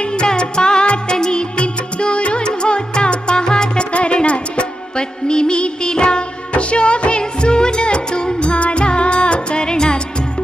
मंडपात नेतील दुरून होता पाहात करणार पत्नी मी तिला शोभे सून तुम्हाला करणार.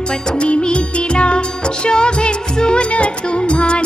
पत्नी मी तिला शोभे सून तुम्हाला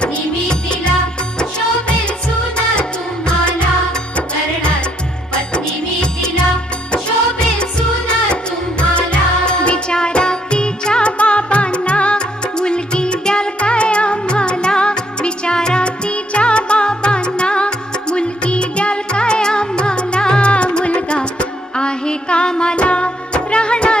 मा